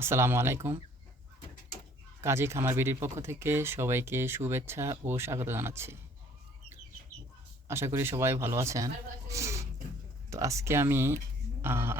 আসসালামু আলাইকুম। কাজী খামার বিডির পক্ষ থেকে সবাইকে শুভেচ্ছা ও স্বাগত জানাচ্ছি। আশা করি সবাই ভালো আছেন। তো আজকে আমি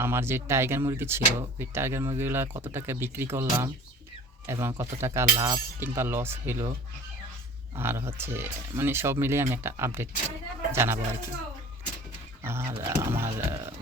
আমার যে টাইগার মুরগি ছিল, ওই টাইগার মুরগিগুলো কত টাকা বিক্রি করলাম এবং কত টাকা লাভ কিংবা লস হইল, আর হচ্ছে মানে সব মিলিয়ে আমি একটা আপডেট জানাব আর কি। আর আমার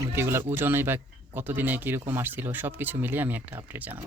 মুরগিগুলোর ওজনই বা কতদিনে কীরকম আসছিল সব কিছু মিলিয়ে আমি একটা আপডেট জানাব।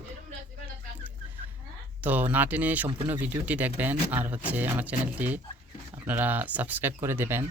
তো না টেনে সম্পূর্ণ ভিডিওটি দেখবেন, আর হচ্ছে আমার চ্যানেলটি আপনারা সাবস্ক্রাইব করে দেবেন।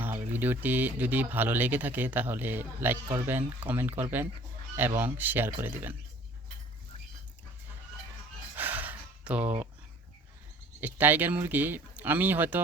আর ভিডিওটি যদি ভালো লেগে থাকে, তাহলে লাইক করবেন কমেন্ট করবেন এবং শেয়ার করে দিবেন। তো এই টাইগার মুরগি, আমি হয়তো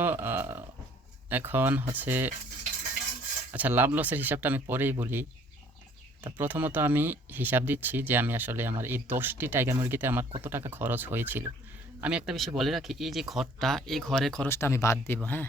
এখন হচ্ছে আচ্ছা লাভ লসের হিসাবটা আমি পরেই বলি। তা প্রথমত আমি হিসাব দিচ্ছি যে আমি আসলে আমার এই দশটি টাইগার মুরগিতে আমার কত টাকা খরচ হয়েছিল। আমি একটা বিষয় বলে রাখি, এই যে ঘরটা, এই ঘরের খরচটা আমি বাদ দেবো হ্যাঁ?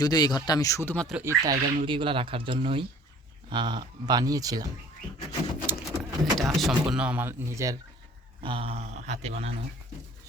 যদিও এই ঘরটা আমি শুধুমাত্র এই টাইগার মুরগিগুলো রাখার জন্যই বানিয়েছিলাম। এটা সম্পূর্ণ আমার নিজের হাতে বানানো,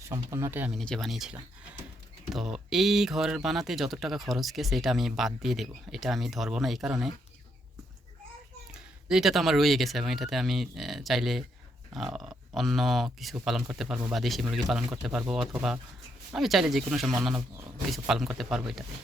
সম্পূর্ণটাই আমি নিজে বানিয়েছিলাম। তো এই ঘর বানাতে যত টাকা খরচ গেছে এটা আমি বাদ দিয়ে দেবো। এটা আমি ধরবো না এই কারণে। এটা তো আমার রয়ে গেছে এবং এটাতে আমি চাইলে অন্য কিছু পালন করতে পারব বা দেশি মুরগি পালন করতে পারব অথবা আমি চাইলে যে কোনো সময় অন্যান্য কিছু পালন করতে পারব এটাতে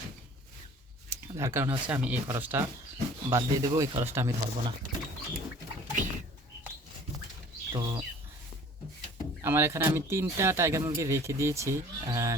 যার কারণে হচ্ছে আমি এই খরচটা বাদ দিয়ে দেবো, এই খরচটা আমি ধরবো না। তো আমার এখানে আমি তিনটা টাইগার মুরগি রেখে দিয়েছি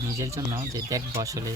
নিজের জন্য যে দেখব আসলে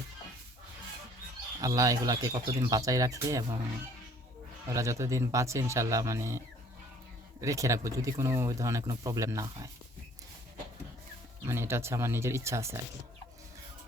আল্লাহ এগুলাকে কতদিন বাঁচাই রাখে এবং ওরা যতদিন বাঁচে ইনশাল্লাহ মানে রেখে রাখব, যদি কোনো ওই ধরনের কোনো প্রবলেম না হয়। মানে এটা হচ্ছে আমার নিজের ইচ্ছা আছে আর কি।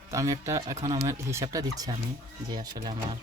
তো আমি একটা, এখন আমার হিসাবটা দিচ্ছি আমি যে আসলে আমার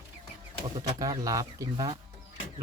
কত টাকা লাভ কিংবা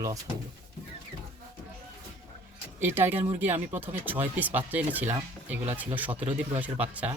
লস হলো এই টাইগার মুরগি আমি প্রথমে ছয় পিস বাচ্চা এনেছিলাম, এগুলা ছিল সতেরো দিন বয়সের বাচ্চা।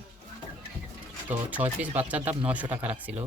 তো ছয় পিস বাচ্চার দাম নয়শো টাকা রাখছিল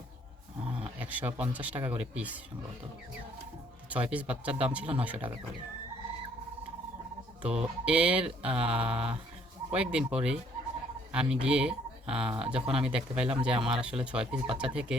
একশো পঞ্চাশ টাকা করে পিস সম্ভবত। ছয় পিস বাচ্চার দাম ছিল নয়শো টাকা করে। তো এর কয়েকদিন পরেই আমি গিয়ে যখন আমি দেখতে পাইলাম যে আমার আসলে ছয় পিস বাচ্চা থেকে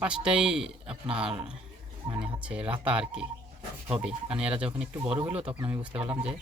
পাঁচটাই আপনার মানে হচ্ছে রাতা আর কি হবে। মানে এরা যখন একটু বড় হলো তখন আমি বুঝতে পারলাম যে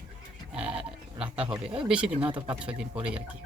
রাতা হবে। বেশি দিন না তো পাঁচ, ছয় দিন পরেই আর কি।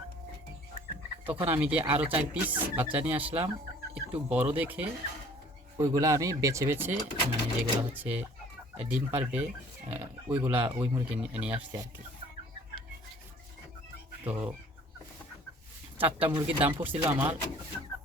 তখন আমি গিয়ে আরও চার পিস বাচ্চা নিয়ে আসলাম। একটু বড় দেখে ওইগুলা আমি বেছে বেছে মানে যেগুলো হচ্ছে ডিম পারবে ওইগুলা ওই মুরগি নিয়ে- নিয়ে আসছে আর কি। তো চারটা মুরগির দাম পড়ছিল আমার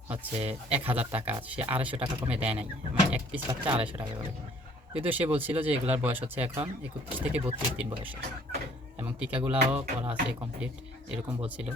হচ্ছে এক হাজার টাকা, সে আড়াইশো টাকা কমে দেয় নাই মানে এক পিস বাচ্চা আড়াইশো টাকা করে। কিন্তু সে বলছিল যে এগুলার বয়স হচ্ছে এখন একত্রিশ থেকে বত্রিশ দিন বয়সে, এবং টিকাগুলাও করা আছে কমপ্লিট, এরকম বলছিল।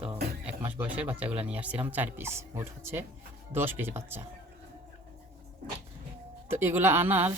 তো এক মাস বয়সের বাচ্চাগুলো নিয়ে আসছিলাম চার পিস, মোট হচ্ছে দশ পিস বাচ্চা। তো এগুলা আনার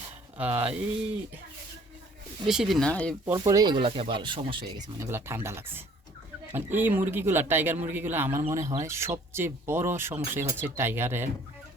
এই বেশি দিন না, এই পরপরে এগুলাকে আবার সমস্যা হয়ে গেছে মানে এগুলা ঠান্ডা লাগছে। মানে এই মুরগিগুলা, টাইগার মুরগিগুলো আমার মনে হয় সবচেয়ে বড় সমস্যা হচ্ছে টাইগারের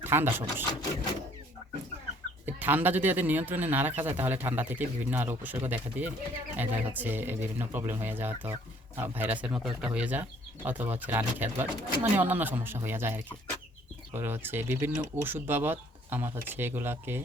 ঠান্ডা সমস্যা। ঠান্ডা যদি এদের নিয়ন্ত্রণে না রাখা যায়, তাহলে ঠান্ডা থেকে বিভিন্ন আরও উপসর্গ দেখা দিয়ে এদের হচ্ছে বিভিন্ন প্রবলেম হয়ে যায় তো ভাইরাসের মতো একটা হয়ে যায় অথবা হচ্ছে রানী খেতবার মানে অন্যান্য সমস্যা হয়ে যায় আর কি। পরে হচ্ছে বিভিন্ন ওষুধ বাবদ আমার হচ্ছে এগুলাকে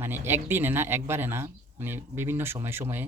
মানে একদিনে না, একবারে না মানে বিভিন্ন সময় সময়ে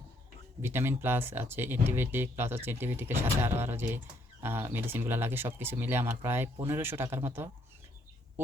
ভিটামিন প্লাস আছে, অ্যান্টিবায়োটিক প্লাস হচ্ছে অ্যান্টিবায়োটিকের সাথে আরও আরও যে মেডিসিনগুলো লাগে সব কিছু মিলে আমার প্রায় পনেরোশো টাকার মতো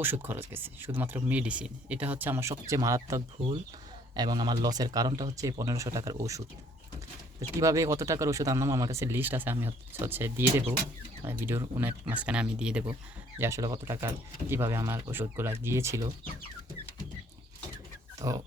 ওষুধ খরচ গেছে, শুধুমাত্র মেডিসিন এটা হচ্ছে আমার সবচেয়ে মারাত্মক ভুল এবং আমার লসের কারণটা হচ্ছে এই পনেরোশো টাকার ওষুধ। তো কীভাবে কত টাকার ওষুধ আনলাম আমার কাছে লিস্ট আছে, আমি হচ্ছে- দিয়ে দেবো। ভিডিওর অনেক মাঝখানে আমি দিয়ে দেবো যে আসলে কত টাকার কীভাবে আমার ওষুধগুলো গিয়েছিল তো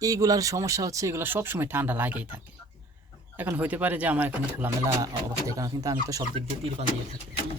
এইগুলার সমস্যা হচ্ছে এগুলো সবসময় ঠান্ডা লাগেই থাকে। এখন হইতে পারে যে আমার এখানে খোলামেলা অবস্থা কারণ কিন্তু আমি তো সব দিক দিয়ে তিরপাল দিয়ে থাকি।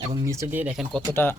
এবং নিচে দিয়ে দেখেন কতটা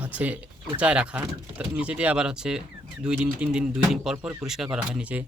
হচ্ছে উঁচায় রাখা। তো নিচে দিয়ে আবার হচ্ছে দুই দিন, তিন দিন, দুই দিন পর পর পরিষ্কার করা হয়। নিচে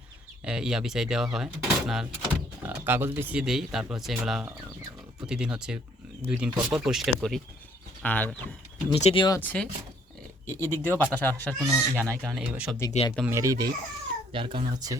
ইয়া বিছাই দেওয়া হয়। আপনার কাগজ বিছিয়ে দিই, তারপর হচ্ছে এগুলা প্রতিদিন হচ্ছে দুই দিন পর পর পরিষ্কার করি। আর নিচে দিয়েও হচ্ছে এদিক দিয়েও বাতাস আসার কোনো ইয়া নাই, কারণ এই সব দিক দিয়ে একদম মেরেই দেই, যার কারণে হচ্ছে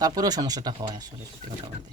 তারপরেও সমস্যাটা হয় আসলে সত্যি কথা বলতে।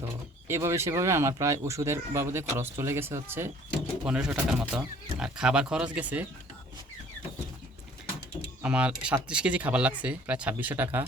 তো এভাবে সেভাবে আমার প্রায় ওষুধের বাবদে খরচ চলে গেছে হচ্ছে পনেরোশো টাকার মতো, আর খাবার খরচ গেছে আমার সাতত্রিশ কেজি খাবার লাগছে, প্রায় ছাব্বিশশো টাকা।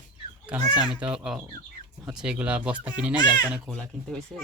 কারণ হচ্ছে আমি তো হচ্ছে এগুলা বস্তা কিনি না যার কারণে খোলা কিনতে হয়েছে।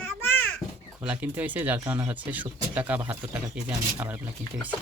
খোলা কিনতে হয়েছে, যার কারণে হচ্ছে সত্তর টাকা, বাহাত্তর টাকা কেজি আমি খাবারগুলো কিনতে হয়েছে।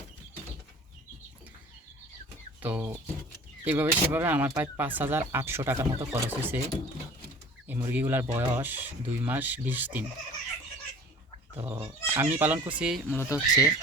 তো এভাবে সেভাবে আমার প্রায় পাঁচ হাজার আটশো টাকার মতো খরচ হয়েছে। এই মুরগিগুলার বয়স দুই মাস বিশ দিন। তো আমি পালন করছি মূলত হচ্ছে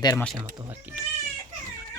দেড় মাসের মতো আর কি।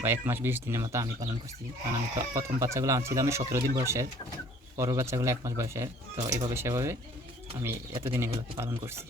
বা এক মাস বিশ দিনের মতো আমি পালন করছি। কারণ আমি প্র- প্রথম বাচ্চাগুলো আনছিলাম সতেরো দিন বয়সের। পরের বাচ্চাগুলো এক মাস বয়সের, তো এভাবে সেভাবে আমি এতদিন এগুলোকে পালন করছি।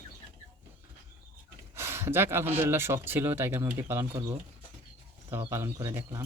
যাক, আলহামদুলিল্লাহ শখ ছিল টাইগার মুরগি পালন করব। তো পালন করে দেখলাম।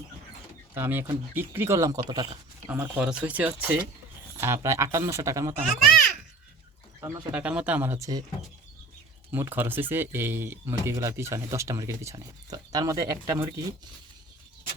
তো আমি এখন বিক্রি করলাম কত টাকা? আমার খরচ হয়েছে হচ্ছে প্রায় আটান্নশো টাকার মতো আমার খরচ। আটান্নশো টাকার মতো আমার হচ্ছে মোট খরচ হয়েছে এই মুরগিগুলোর পিছনে, দশটা মুরগির পিছনে। তো তার মধ্যে একটা মুরগি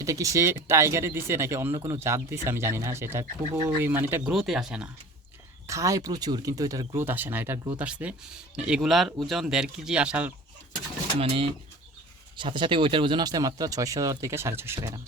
এটা কি সে টাইগারে দিছে নাকি অন্য কোনো জাত দিছে আমি জানি না, সেটা খুবই মানে এটা গ্রোথে আসে না। খায় প্রচুর, কিন্তু এটার গ্রোথ আসে না, এটার গ্রোথ আসছে, এগুলার ওজন দেড় কেজি আসার মানে সাথে সাথে ওইটার ওজন আসতে মাত্র ছয়শো থেকে সাড়ে ছয়শো গ্রাম।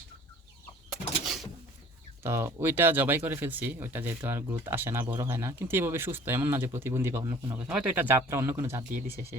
তো ওইটা জবাই করে ফেলছি, ওইটা যেহেতু আর গ্রোথ আসে না, বড় হয় না, কিন্তু এভাবে সুস্থ, এমন না যে প্রতিবন্ধী বা অন্য কোনো হয়তো এটা যাত্রা অন্য কোনো জাত দিয়ে দিছে সে,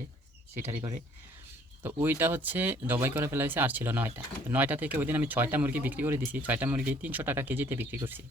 সেটারই করে। তো ওইটা হচ্ছে দবাই করে ফেলা হয়েছে আর ছিল নয়টা। নয়টা থেকে ওই দিন আমি ছয়টা মুরগি বিক্রি করে দিছি, ছয়টা মুরগি তিনশো টাকা কেজিতে বিক্রি করছি।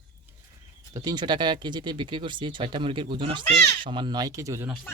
তো তিনশো টাকা কেজিতে বিক্রি করছি, ছয়টা মুরগির ওজন আসছে সমান নয় কেজি ওজন আসছে।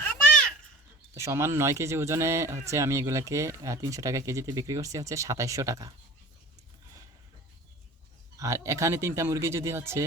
তো সমান নয় কেজি ওজনে হচ্ছে আমি এগুলাকে তিনশো টাকা কেজিতে বিক্রি করছি হচ্ছে সাতাইশশো টাকা। আর এখানে তিনটা মুরগি যদি হচ্ছে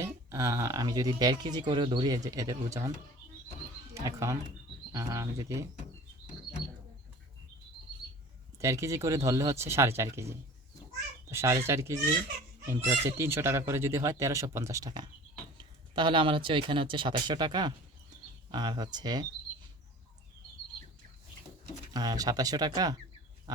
আমি যদি দেড় কেজি করেও ধরি এদের ওজন, এখন আমি যদি দেড় কেজি করে ধরলে হচ্ছে সাড়ে চার কেজি। তো সাড়ে চার কেজি ইন্টু হচ্ছে তিনশো টাকা করে যদি হয় তেরোশো পঞ্চাশ টাকা। তাহলে আমার হচ্ছে ওইখানে হচ্ছে সাতাশশো টাকা, আর হচ্ছে সাতাশশো টাকা,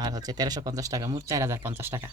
আর হচ্ছে তেরোশো পঞ্চাশ টাকা, মোট চার হাজার পঞ্চাশ টাকা।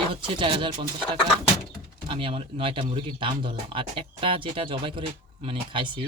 এই হচ্ছে চার হাজার পঞ্চাশ টাকা। আমি আমার নয়টা মুরগির দাম ধরলাম। আর একটা যেটা জবাই করে মানে খাইছি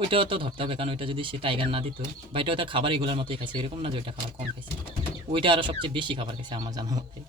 ওইটাও তো ধরতে হবে, কারণ ওইটা যদি সে টাইগার না দিত, বা এটা তো খাবার এগুলোর মতোই খাইছে, এরকম না যে ওইটা খাবার কম খাইছে। ওইটা আরও সবচেয়ে বেশি খাবার খাইছে আমার জানা মতে।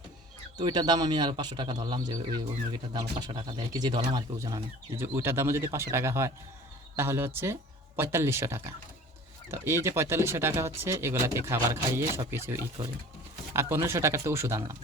তো ওইটার দাম আমি আরও পাঁচশো টাকা ধরলাম যে ওই ওই মুরগিটার দাম পাঁচশো টাকা দেয়, কেজি ধরলাম আর কি ওজন আমি। ওইটার দামও যদি পাঁচশো টাকা হয়, তাহলে হচ্ছে পঁয়তাল্লিশশো টাকা। তো এই যে পঁয়তাল্লিশশো টাকা হচ্ছে, এগুলাকে খাবার খাইয়ে সব কিছু ই করে। আর পনেরোশো টাকার তো ওষুধ আনলাম।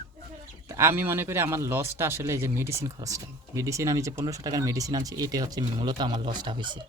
তা আমি মনে করি আমার লসটা আসলে এই যে মেডিসিন খরচটা মেডিসিন আমি যে পনেরোশো টাকার মেডিসিন আনছি, এটাই হচ্ছে মূলত আমার লসটা হয়েছে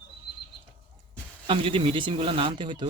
আমি যদি মেডিসিনগুলো না আনতে হইতো,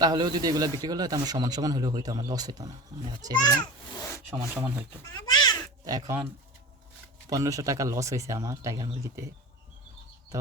তাহলেও যদি এগুলো বিক্রি করলে হয়তো আমার সমান সমান হলেও হয়তো আমার লস হতো না। মানে হচ্ছে এগুলো সমান সমান হইতো। এখন পনেরোশো টাকা লস হয়েছে আমার টাইগার মুরগিতে। তো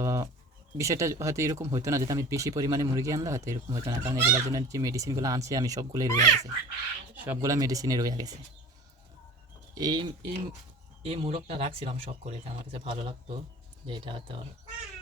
বিষয়টা হয়তো এরকম হতো না, যদি আমি বেশি পরিমাণে মুরগি আনলে হয়তো এরকম হতো না, কারণ এগুলোর জন্য যে মেডিসিনগুলো আনছি আমি সবগুলোই রয়ে গেছে। সবগুলো মেডিসিনে রয়ে গেছে। এই এই এই মোরগটা রাখছিলাম শখ করে আমার কাছে ভালো লাগতো যে এটা হয়তো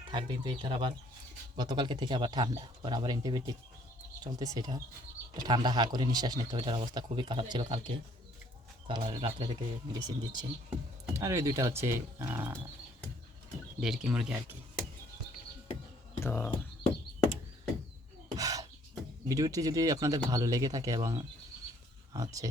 থাকবে কিন্তু এটার আবার গতকালকে থেকে আবার ঠান্ডা ওর আবার অ্যান্টিবায়োটিক চলতেছে এটা। ঠান্ডা হা করে নিঃশ্বাস নিতে এটার অবস্থা খুবই খারাপ ছিল কালকে। আবার রাত্রে থেকে মেডিসিন দিচ্ছি। আর ওই দুইটা হচ্ছে আহ, দেড়কি মুরগি আর কি। তো ভিডিওটি যদি আপনাদের ভালো লেগে থাকে এবং হচ্ছে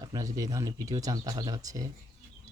আপনারা যদি এই ধরনের ভিডিও চান তাহলে হচ্ছে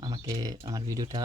আমাকে আমার ভিডিওটা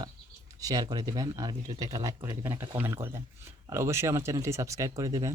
শেয়ার করে দেবেন আর ভিডিওতে একটা লাইক করে দেবেন, একটা কমেন্ট করবেন আর অবশ্যই আমার চ্যানেলটি সাবস্ক্রাইব করে দেবেন।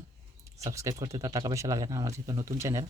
সাবস্ক্রাইব করতে তার টাকা পয়সা লাগে না, আমার যেহেতু নতুন চ্যানেল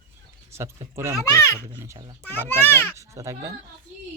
সাবস্ক্রাইব করে আমাকে দেবেন ইনশাআল্লাহ। ভালো থাকবেন, সুস্থ থাকবেন,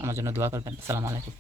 আমার জন্য দোয়া করবেন। আসসালামু আলাইকুম।